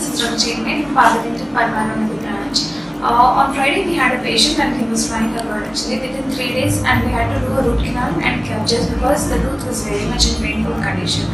Is Dr. Chairman, Partha Dental Padmanabhi branch. Uh, on Friday, we had a patient and he was flying abroad actually within three days, and we had to do a root canal and cap just because the tooth was very much in painful condition.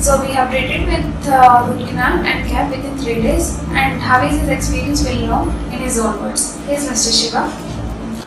So we have treated with uh, root canal and cap within three days. And how is his experience? Will know in his own words. Here's Mr. Shiva.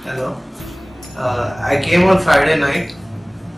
Hello. Uh, I came on Friday night,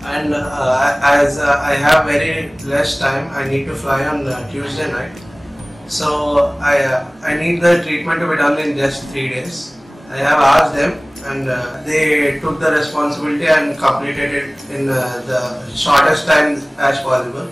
and uh, as uh, I have very less time, I need to fly on uh, Tuesday night. So I uh, I need the treatment to be done in just three days. I have asked them, and uh, they took the responsibility and completed it in uh, the shortest time as possible.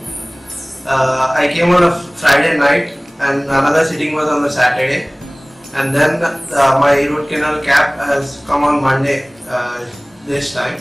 Uh, I came on a Friday night, and another sitting was on the Saturday and then uh, my root canal cap has come on Monday uh, this time.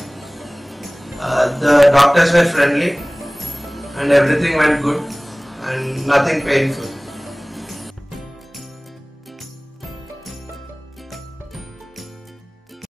The doctors were friendly and everything went good and nothing painful.